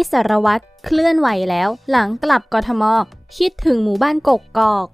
ซ์สารวัตรเคลื่อนไหวแล้วหลังกลับกทม คิดถึงหมู่บ้านกกกอก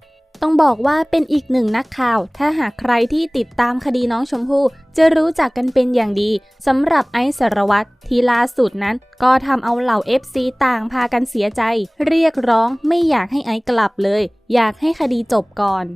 ต้องบอกว่าเป็นอีกหนึ่งนักข่าว ถ้าหากใครที่ติดตามคดีน้องชมพู่จะรู้จักกันเป็นอย่างดีสำหรับไอซ์สารวัตรที่ล่าสุดนั้น ก็ทำเอาเหล่า FC ต่างพากันเสียใจ เรียกร้องไม่อยากให้ไอซ์กลับเลย อยากให้คดีจบก่อน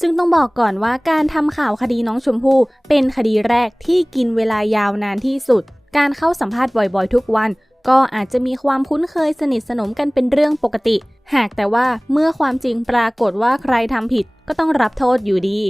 ซึ่งต้องบอกก่อนว่าการทำข่าวคดีน้องชมพู่เป็นคดีแรกที่กินเวลายาวนานที่สุด การเข้าสัมภาษณ์บ่อยๆ ทุกวัน ก็อาจจะมีความคุ้นเคยสนิทสนมกันเป็นเรื่องปกติ หากแต่ว่าเมื่อความจริงปรากฏว่าใครทำผิดก็ต้องรับโทษอยู่ดี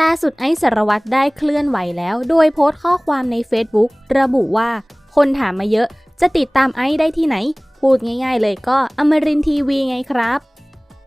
ล่าสุดไอซ์สารวัตรได้เคลื่อนไหวแล้ว โดยโพสต์ข้อความใน Facebook ระบุว่า คนถามมาเยอะ จะติดตามไอซ์ได้ที่ไหน พูดง่าย ๆ เลยก็อมรินทีวีไงครับ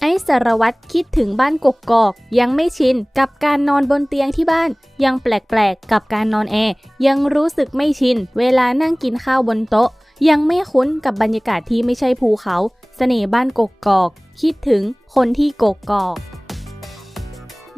ไอซ์สารวัตรคิดถึงบ้านกกกอก ยังไม่ชินกับการนอนบนเตียงที่บ้าน ยังแปลกๆกับการนอนแอร์ยังรู้สึกไม่ชิน เวลานั่งกินข้าวบนโต๊ะ ยังไม่คุ้นกับบรรยากาศที่ไม่ใช่ภูเขาเสน่ห์บ้านกกกอก คิดถึงคนที่กกกอก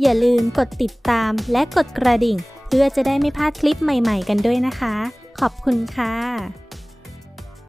อย่าลืมกดติดตามและกดกระดิ่ง เพื่อจะได้ไม่พลาดคลิปใหม่ ๆ กันด้วยนะคะ ขอบคุณค่ะ